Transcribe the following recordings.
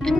Sweet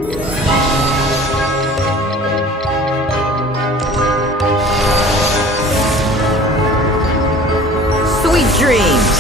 dreams!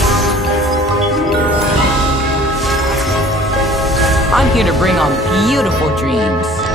I'm here to bring on beautiful dreams.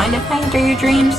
Mind if I enter your dreams?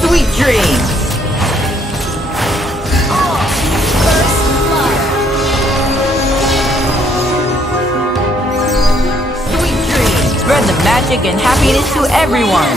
Sweet dreams! Sweet dreams! Spread the magic and happiness to everyone!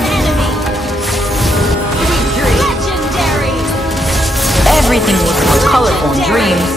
Everything looks more colorful in dreams.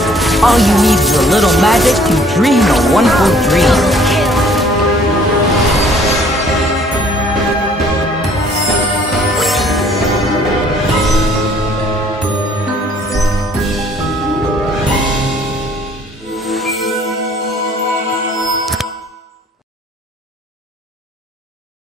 All you need is a little magic to dream a wonderful dream.